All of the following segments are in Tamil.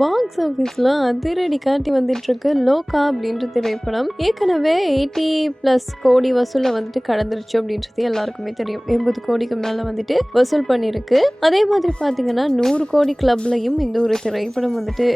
பாக்ஸ் ஆஃபீஸில் அதிரடி காட்டி வந்துட்டுருக்கு லோகா அப்படின்ற திரைப்படம். ஏற்கனவே எயிட்டி ப்ளஸ் கோடி வசூலை வந்துட்டு கடந்துருச்சு அப்படின்றது எல்லாருக்குமே தெரியும். எண்பது கோடிக்கு மேலே வந்துட்டு வசூல் பண்ணியிருக்கு அதே மாதிரி பார்த்தீங்கன்னா நூறு கோடி கிளப்லையும் இந்த ஒரு திரைப்படம் வந்துட்டு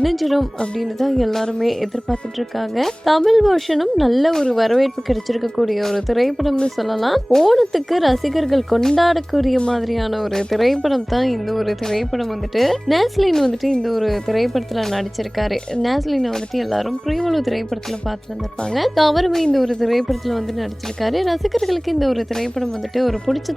இணைஞ்சிடும் அப்படின்னு தான் எல்லாருமே எதிர்பார்த்துட்டு இருக்காங்க. தமிழ் வருஷனும் நல்ல ஒரு வரவேற்பு கிடைச்சிருக்கக்கூடிய ஒரு திரைப்படம்னு சொல்லலாம். ஓணத்துக்கு ரசிகர்கள் கொண்டாடக்கூடிய மாதிரியான ஒரு திரைப்படம் தான் இந்த ஒரு திரைப்படம் வந்துட்டு. நேஸ்லின் வந்துட்டு இந்த ஒரு திரைப்படத்தில் நடிச்சிருக்காரு. நேசலினை வந்துட்டு எல்லாரும் பிரிவலு திரைப்படத்தில் பார்த்துருந்துருப்பாங்க. அவருமே இந்த ஒரு திரைப்படத்தில் வந்து நடிச்சிருக்காரு. ரசிகர்களுக்கு இந்த ஒரு திரைப்படம் வந்துட்டு ஒரு பிடிச்ச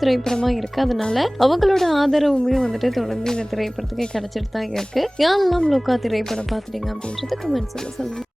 திரைப்படமாக இருக்கு. அதனால அவங்களோட ஆதரவுமே வந்துட்டு தொடர்ந்து இந்த திரைப்படத்துக்கு கிடைச்சிட்டு தான் இருக்கு. யாரெல்லாம் லோக்கா திரைப்படம் பார்த்துட்டீங்க அப்படின்றது கமெண்ட்ஸில் சொல்லுங்கள்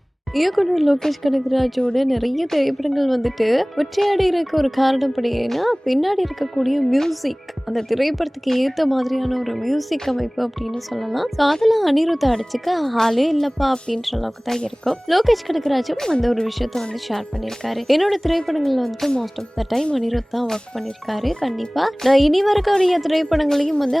இயக்குனர் லோகேஷ் கனகராஜோட நிறைய திரைப்படங்கள் வந்துட்டு வெற்றியடைகிறதுக்கு ஒரு காரணம் படினா பின்னாடி இருக்கக்கூடிய மியூசிக் அந்த திரைப்படத்துக்கு ஏற்ற மாதிரியான ஒரு மியூசிக் அமைப்பு அப்படின்னு சொல்லலாம். ஸோ அதெல்லாம் அனிருத்தை அடிச்சுக்க ஆளே இல்லைப்பா அப்படின்ற அளவுக்கு தான் இருக்கும். லோகேஷ் கனகராஜும் அந்த ஒரு விஷயத்த வந்து ஷேர் பண்ணியிருக்காரு. என்னோட திரைப்படங்கள்ல வந்துட்டு most of the time Anirudh தான் ஒர்க் பண்ணியிருக்காரு. கண்டிப்பாக நான் இனி வரக்கூடிய திரைப்படங்களையும் வந்து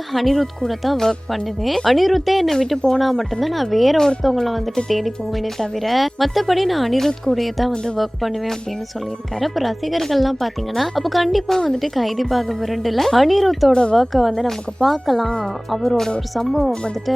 அனிருத் கூட தான் ஒர்க் பண்ணுவேன். அனிருத்தே என்னை விட்டு போனால் மட்டும்தான் நான் வேற ஒருத்தவங்களை வந்துட்டு தேடி போவேனே தவிர மற்றபடி நான் அனிருத் கூடயே தான் வந்து ஒர்க் பண்ணுவேன் அப்படின்னு சொல்லியிருக்காரு. அப்போ ரசிகர்கள்லாம் பார்த்தீங்கன்னா அப்போ கண்டிப்பாக வந்துட்டு கைதி பாகம் இரண்டில் அனிருத்தோட ஒர்க்கை வந்து நமக்கு பார்க்கலாம். அவரோட ஒரு சம்பவம் வந்துட்டு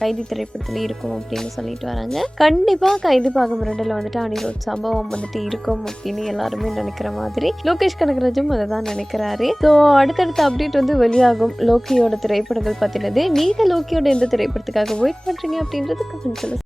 கைதி திரைப்படத்தில் இருக்கும் அப்படின்னு சொல்லிட்டு வராங்க. கண்டிப்பாக கைதி பாகம் இரண்டில் வந்துட்டு அனிருத் சம்பவம் வந்துட்டு இருக்கும் அப்படின்னு எல்லாருமே நினைக்கிற மாதிரி லோகேஷ் கனகராஜும் அதை தான் நினைக்கிறாரு. ஸோ அடுத்தடுத்த அப்டேட் வந்து வெளியாகும். லோக்கியோட திரைப்படங்கள் பற்றினது நீங்கள் லோக்கியோட எந்த திரைப்படத்துக்காக வெயிட் பண்ணுறீங்க அப்படின்றது கமெண்ட்ஸில்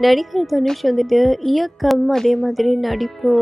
நடிகர் தனுஷ் வந்துட்டு இயக்கம் அதே மாதிரி நடிப்பு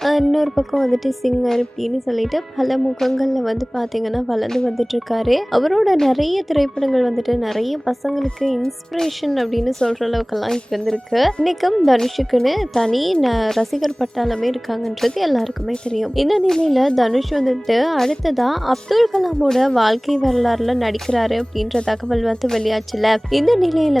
இன்னொரு பக்கம் வந்துட்டு சிங்கர் அப்படின்னு சொல்லிட்டு பல முகங்களில் வந்து பார்த்தீங்கன்னா வளர்ந்து வந்துட்டு இருக்காரு அவரோட நிறைய திரைப்படங்கள் வந்துட்டு நிறைய பசங்களுக்கு இன்ஸ்பிரேஷன் அப்படின்னு சொல்கிற அளவுக்கெல்லாம் இருந்திருக்கு. வந்திருக்கு இன்னைக்கும் தனுஷுக்குன்னு தனி ந ரசிகர் பட்டாளமே இருக்காங்கன்றது எல்லாருக்குமே தெரியும். இந்த நிலையில் தனுஷ் வந்துட்டு அடுத்ததா அப்துல் கலாமோட வாழ்க்கை வரலாறுல நடிக்கிறாரு அப்படின்ற தகவல் வந்து வெளியாச்சுல. இந்த நிலையில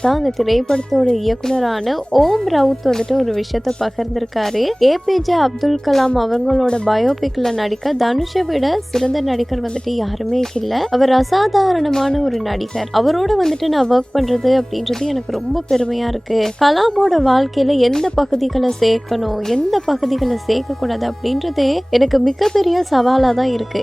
தான் அந்த திரைப்படத்தோட இயக்குனரான ஓம் ரவுத் வந்துட்டு ஒரு விஷயத்த பகிர்ந்திருக்காரு. ஏபிஜே அப்துல் கலாம் அவங்களோட பயோபிக்ல நடிக்க தனுஷை விட சிறந்த நடிகர் வந்துட்டு யாருமே இல்லை. அவர் அசாதாரணமான ஒரு நடிகர். அவரோட வந்துட்டு நான் ஒர்க் பண்றது அப்படின்றது எனக்கு ரொம்ப பெருமையா இருக்கு. கலாமோட வாழ்க்கையில எந்த பகுதிகளை சேர்க்கணும் எந்த பகுதிகளை சேர்க்கக்கூடாது அப்படின்றதே எனக்கு மிகப்பெரிய சவாலாக தான் இருக்கு.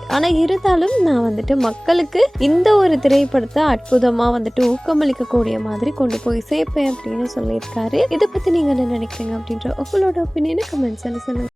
ஆனா இருந்தாலும் நான் வந்துட்டு மக்களுக்கு இந்த ஒரு திரைப்படத்தை அற்புதமா வந்துட்டு ஊக்கமளிக்கக்கூடிய மாதிரி கொண்டு போய் சேர்ப்பேன் அப்படின்னு சொல்லியிருக்காரு. இது பத்தி நீங்க என்ன நினைக்கிறீங்க அப்படின்ற உங்களோட ஒப்பீனியனை கமெண்ட்ஸில் சொல்லுங்க.